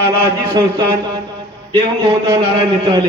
बालाजी संस्थान एवं मोहना नारायण निचाले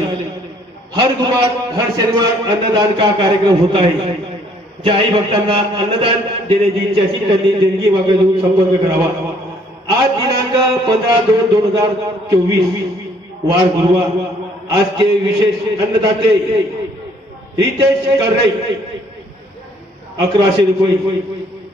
हर गुरुवार हर शनिवार अन्नदान का कार्यक्रम होता है ज्याही भक्तांना अन्नदान देण्याची इच्छा अशी त्यांनी देणगी मागे देऊन संपर्क करावा. आज दिनांक पंधरा दोन दोन हजार चोवीस वार गुरुवार. आज के विशेष अन्नदाते रितेश कर्रे. अकराशे रुपये.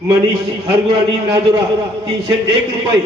मनीष हरगुराणी नाजुरा तीनशे एक रुपये.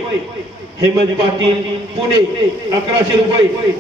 हेमंत पाटील पुणे अकराशे रुपये.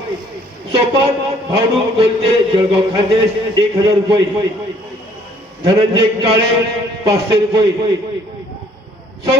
सोपान भावडू कोलते जळगाव खानदेश एक हजार रुपये. धनंजय काळे पाचशे रुपये. सौ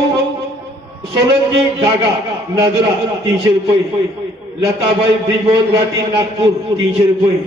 सोलंकी डागा नाजुरा तीनशे रुपये. लताबाई ब्रिजमोहन राठी नागपूर तीनशे रुपये.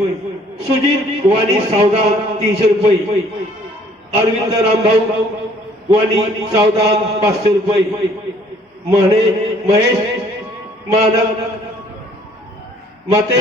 सुजित वाणी सावदा तीनशे रुपये. अरविंद रामभाऊ वाणी सावदा पाचशे रुपये. महेश मानव माते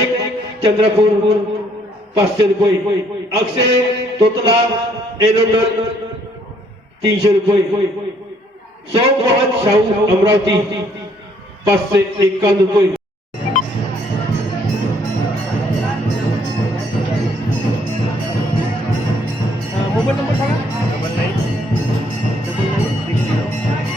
चंद्रपूर पाचशे रुपये. अक्षय तोतला एलोंडर तीनशे रुपये. सौमोहन शाहू अमरावती पाचशे एकावन्न रुपये.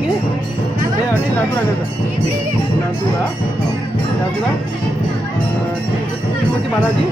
की नाही हे अडी नागपूर आहे का? नागपूरा तिरुपती बालाजी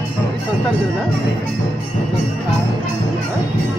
संस्थान केलं ना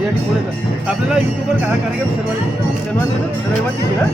यासाठी पुढे आपल्याला युट्यूबवर हा कार्यक्रम शनिवारी शनिवारी रविवार किती ना?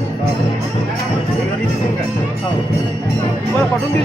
हो। तुम्हाला पाठवून देऊ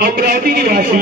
अमरावती निवासी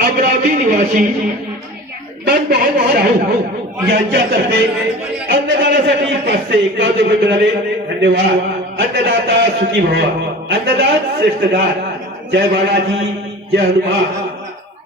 अमरावती निवासी मनमोहन शाहू यांच्यातर्फे अन्नदानासाठी पाचशे एकावन्न रुपये मिळाले. धन्यवाद. अन्नदाता सुखी भव अन्नदान श्रेष्ठ दान जय बालाजी जय हनुमान।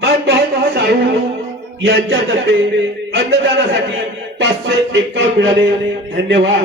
मनमोहन साहू यांच्यातर्फे अन्नदानासाठी पाचशे एक्कावन्न मिळाले. धन्यवाद.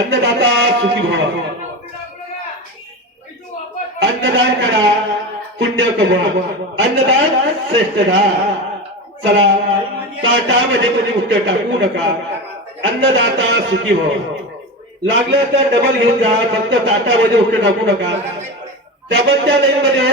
अन्नदाता सुखी भव. अन्नदान करा पुण्य कमवा. अन्नदान श्रेष्ठ दान चला ताटामध्ये कधी उष्ट टाकू नका. अन्नदाता सुखी हो लागलं तर डबल घेऊन जा फक्त ताटामध्ये उठे टाकू नका. डबलच्या लाईन मध्ये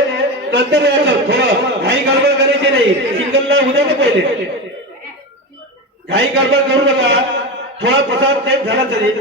नंतर थोडं घाई गडबड करायची नाही. सिंगलला उद्या ना पहिले. घाई गडबड करू नका. थोडा प्रसाद टाईप झाला तरी.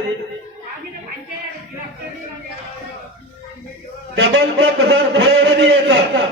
डबल चा प्रसाद थोड्या वेळाने यायचा.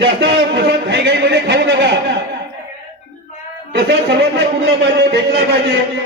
जास्त प्रसाद घाई घाई मध्ये खाऊ नका. प्रसाद सर्वांना पुरला पाहिजे भेटला पाहिजे.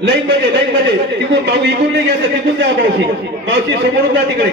लाईन मध्ये लाईन मध्ये तिकून भाऊ इकून नाही घ्यायचं तिकून द्या मावशी. मावशी समोरून जा तिकडे.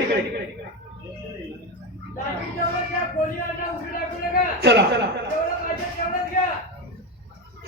चला.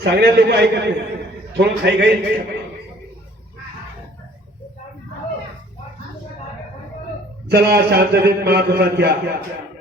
सांगण्यात लोक ऐकत थोडं खाई खाई. चला शांततेत महाप्रसाद घ्या.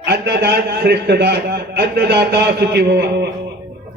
अन्नदान श्रेष्ठ दान. अन्नदाता सुखी व्हावा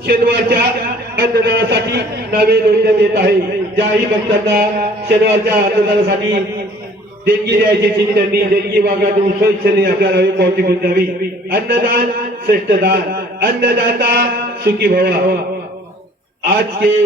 शनिवारच्या अन्नदानासाठी नवे नोंदण्यात येत आहे. ज्याही भक्तांना शनिवारच्या अन्नदानासाठी देणगी द्यायची असेल त्यांनी देणगी वागातून स्वच्छने आपल्याला पावती घेऊन द्यावी. अन्नदान श्रेष्ठ दान. अन्नदाता सुखी भवा. आज के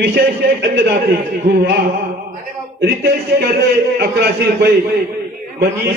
विशेष अन्नदाते गुरुवार रितेश करे अकराशे रुपये. मनीष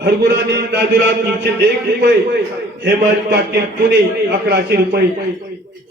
हरगुरानी नाजुरा तीनशे एक रुपये हेमंत पाटील पुणे अकराशे रुपये.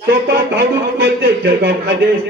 सोपा धावडू कोणते जळगाव खादेश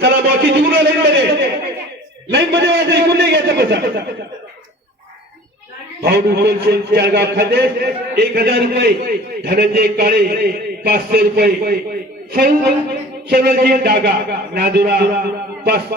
चला बाकी जिंकून लाईन मध्ये लाईन मध्ये वाजता ऐकून नाही घ्यायचं बसा भाऊ भावडू सिंग जळगाव खाते एक हजार रुपये धनंजय काळे पाचशे रुपये. सोनलजी डागा नादुरा पाच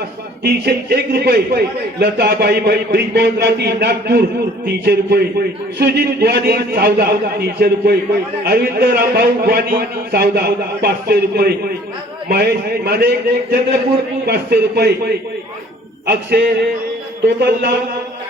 तीनशे एक रुपये. लताबाई ब्रिजमोहन राठी नागपूर तीनशे रुपये. सुजित ग्वानी सावदा तीनशे रुपये. अरविंद रामभाऊ ग्वानी सावदा पाचशे रुपये. महेश माने चंद्रपूर पाचशे रुपये. अक्षय टोटलला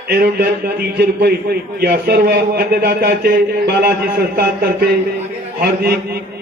एरोंडल तीनशे रुपये. या सर्व अन्नदात्याचे बालाजी संस्थांतर्फे हार्दिक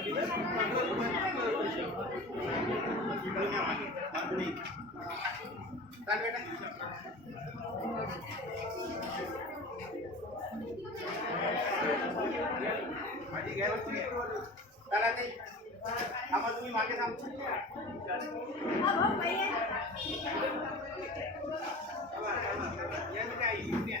Yang ini kayak gini ya.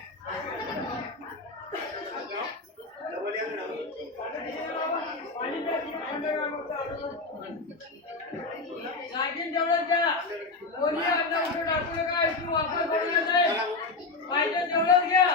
कोणी आता उठून टाकू नका इथून वापर करू नये पाहिजे तेवढंच घ्या.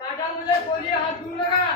ताटामध्ये कोणी हात धुवू नका.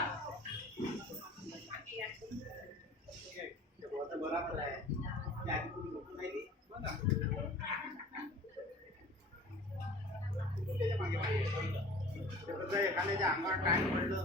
एखाद्याच्या अंगावर पडलं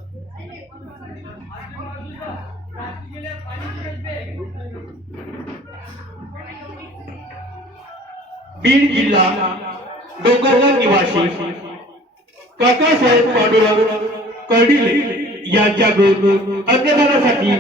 बीड जिल्हा डोंगरगाव निवासी काकासाहेब पांडुरंग कर्डिले यांच्या अन्नदानासाठी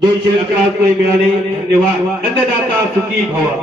दोनशे अकरा रुपये मिळाले. धन्यवाद. अन्नदाता सुखी भवा.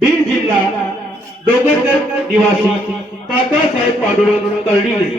बीड जिल्हा डोंगरगाव निवासी काकासाहेब पांडुरंग कर्डिले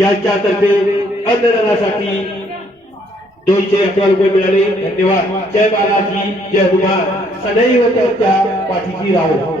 यांच्यातर्फे अन्नदानासाठी दोनशे अकरा रुपये मिळाले धन्यवाद जय बालाजी जय कुमार सदैव त्यांच्या पाठीशी राहो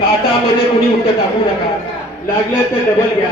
ताटामध्ये कोणी उच्च टाकू नका लागलं तर डबल घ्या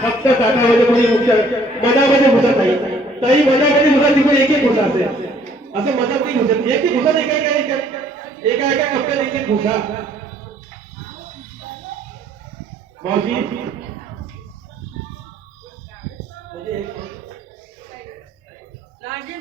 फक्त ताटामध्ये कोणी उच्च मनामध्ये घुसत नाही तरी मनामध्ये घुसत तिकडे एक एक घुसा असेल असं मनात नाही घुसत एक एक घुसत एका एका एका एका कप्प्यात एक एक घुसा मावशी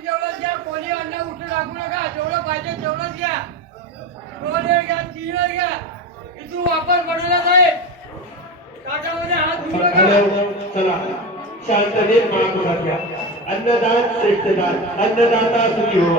कोणी अन्न उठून टाकू नका. जेवढं पाहिजे तेवढंच घ्या. दोन वेळ घ्या तीन घ्या. इथून वापर पडला जाईल. हात धुवू नका. चला शांततेत महापुरात घ्या अन्नदान श्रेष्ठदान अन्नदाता सुखी हो.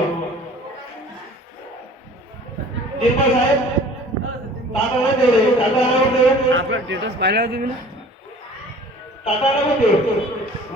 साहेब आपला स्टेटस पाहिला तुम्ही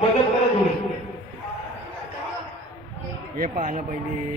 मदत हे पाहिलं पहिले.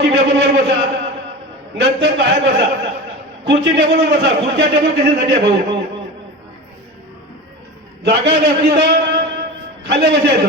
टेबलवर बसा. नंतर बाहेर बसा. खुर्ची टेबलवर बसा. खुर्च्या टेबल कशासाठी आहे भाऊ? जागा नसली तर खाली बसायचं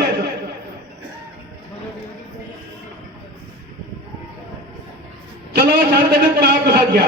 चला शांततेत महाप्रसाद घ्या.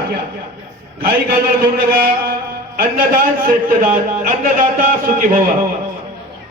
काही काजार करू नका. अन्नदान श्रेष्ठदान अन्नदाता सुखी भव.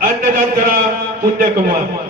अन्नदान करा पुण्य कमवा.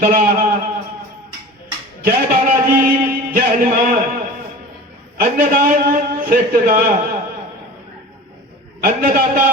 चला. जय बालाजी जय हनुमान. अन्नदान श्रेष्ठदान अन्नदाता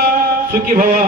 सुखी भवा.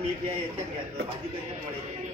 मीठ या याच्यात? घ्यायचं. भाजी कशात पडायची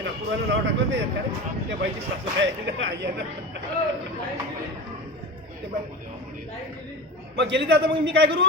ते नाव टाकलं नाही? त्या बाईची सासू आहे. आई आहे ना. ते बाई- मग गेली तर आता मग मी काय करू?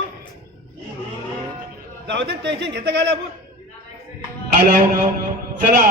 जाऊ दे टेन्शन घेता काय आपण हॅलो. चला.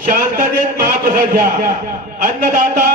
शांततेत महाप्रसाद घ्या अन्नदाता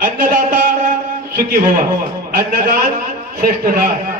अन्नदाता सुखी भवा. अन्नदान श्रेष्ठ दान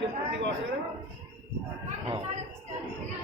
ते पावते प्रतीक भास्कर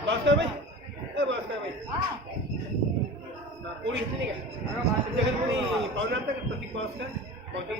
भास्कर भाई? ए भास्कर भाई। कोणी घेतली नाही का तुमच्या घरी कोणी पाहुणे आणतं का प्रतीक भास्कर। पावती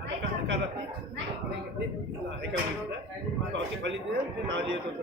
आता कसं का राहते नाही घेतली आहे का माहिती पावती खाली दिली ते नाव लिहित होतं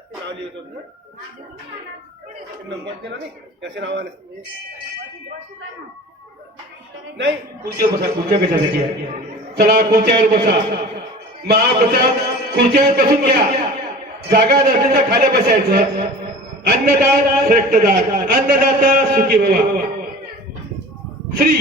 ते नाव लिहित होतं ते नंबर दिला नाही? कसे नाव आले नाही खुर्चीवर बसा खुर्च्या कशासाठी आहे? चला खुर्च्यावर बसा. महाप्रसाद खुर्च्यावर बसून घ्या. जागा नसेल तर खाली बसायचं. अन्नदान श्रेष्ठदान. अन्नदाता सुखी भवा श्री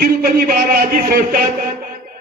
तिरुपती बालाजी संस्थान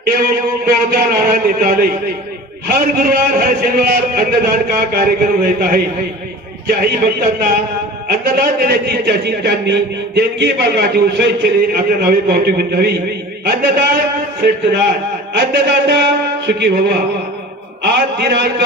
एवं पौधा नारायण नेतालय. हर गुरुवार हर शनिवार अन्नदान का कार्यक्रम रहता है ज्याही भक्तांना अन्नदान देण्याची इच्छा असेल त्यांनी देणगी बागाची स्वेच्छेने आपल्या नावे पावती बंधावी अन्नदान श्रेष्ठ दान अन्नदाता सुखी भवा आज दिनांक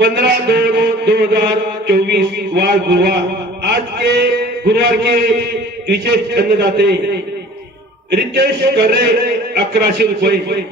पंद्रह दो दो हज़ार चौबीस, वार गुरुवार। आज के गुरुवार के विशेष अन्नदाते रितेश करे अकराशे रुपये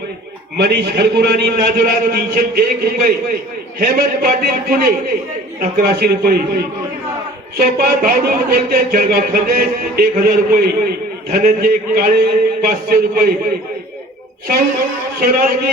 मनीष हरगुरानी नाजुरा तीनशे एक रुपये हेमंत पाटील पुणे अकराशे रुपये सोपा भावडू कोलते जळगाव खंदेश एक हज़ार रुपये धनंजय काळे पाचशे रुपये. सौ सोनाली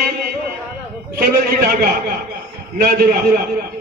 सोनाली धागा नाजुरा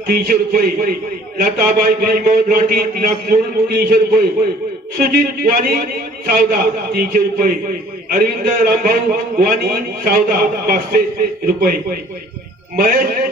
तीनशे रुपये. लताबाई ब्रिजमोहन राठी नागपूर तीनशे रुपये. सुजित वाणी सावदा तीनशे रुपये. अरविंद रामभाऊ वाणी सावदा पाचशे रुपये. महेश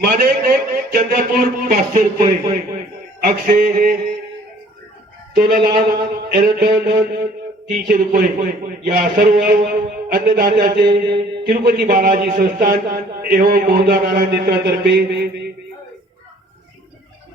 माने चंद्रपूर पाचशे रुपये. अक्षय तोलदान एरंडन तीनशे रुपये. या सर्व अन्नदात्याचे तिरुपती बालाजी संस्थान एवं मोहनदा नेत्रातर्फे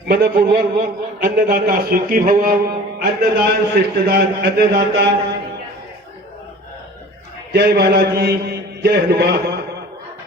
मनपूर्वक अन्नदाता सुखी भव अन्नदान श्रेष्ठदान अन्नदाता. जय बालाजी जय हनुमान.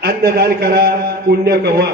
अन्नदान करा पुण्य कमा.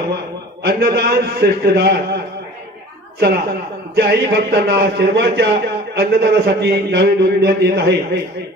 अन्नदान श्रेष्ठदान. चला ज्याही भक्तांना शर्माच्या अन्नदानासाठी नावे नोंदण्यात येत आहे.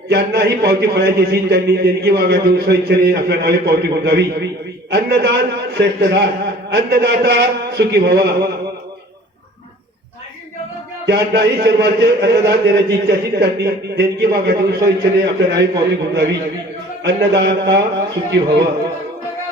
ज्यांनाही पावती फळायची असेल त्यांनी देणगी वागा देऊन स्वेच्छेने आपल्या नावे पावती नोंदावी अन्नदान श्रेष्ठदान अन्नदाता सुखी भवा ज्यांनाही शर्माचे अन्नदान देण्याची इच्छा असेल त्यांनी देणगी वागा देऊन स्वेच्छेने आपल्या नावे पावती नोंदावी अन्नदाता सुखी भवा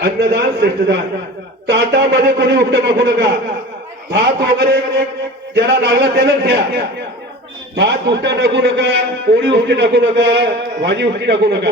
अन्नदान श्रेष्ठदान ताटामध्ये कोणी उठं टाकू नका भात वगैरे ज्याला लागला त्यालाच घ्या भात उष्टा टाकू नका पोळी उष्टी टाकू नका भाजी उष्टी टाकू नका.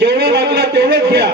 जेवढं लागला तेवढंच घ्या.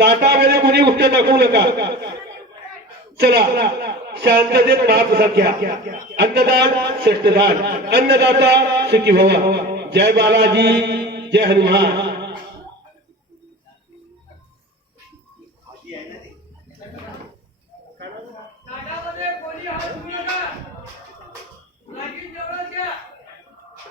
ताटामध्ये कोणी उष्ट टाकू नका. चला शांततेत महाप्रसाद घ्या अन्नदान श्रेष्ठदान. अन्नदाता सुखी भवा जय बालाजी जय हनुमान.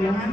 लहान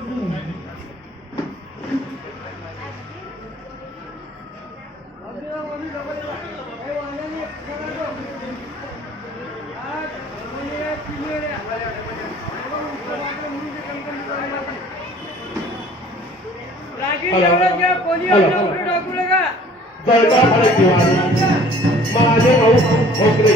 माझे भाऊ भोकरे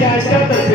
यांच्या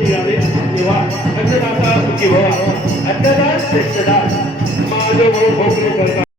मिळाले तेव्हा अन्नदाता सुखी व्हावा. अन्नदान श्रेष्ठदान माझं भाऊ भोगले करता